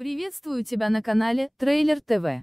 Приветствую тебя на канале Трейлер ТВ.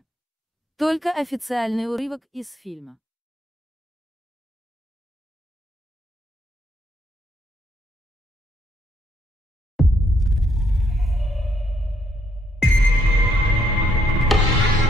Только официальный урывок из фильма.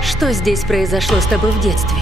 Что здесь произошло с тобой в детстве?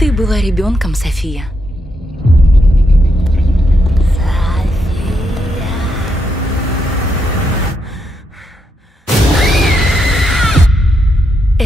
Ты была ребенком, София.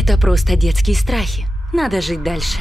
Это просто детские страхи. Надо жить дальше.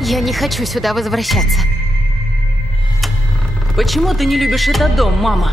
Я не хочу сюда возвращаться. Почему ты не любишь этот дом, мама?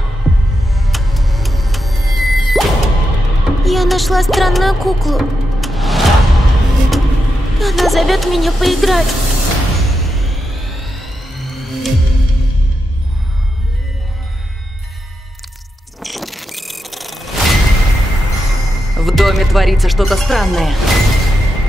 Я нашла странную куклу. Она зовет меня поиграть. В доме творится что-то странное.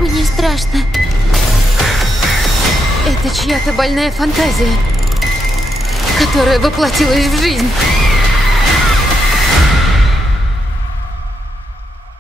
Мне страшно. Это чья-то больная фантазия, которая воплотилась в жизнь.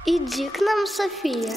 Иди к нам, София.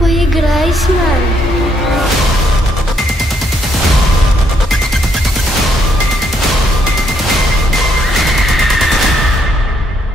Поиграй с нами.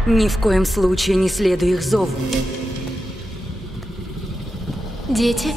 Ни в коем случае не следуй их зову. Дети?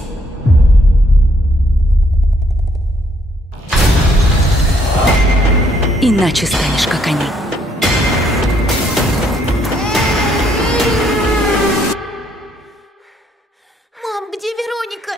Иначе станешь как они. Мам, где Вероника?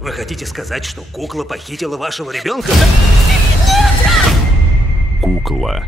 Вы хотите сказать, что кукла похитила вашего ребенка? Кукла.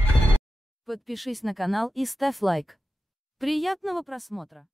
Подпишись на канал и ставь лайк. Приятного просмотра!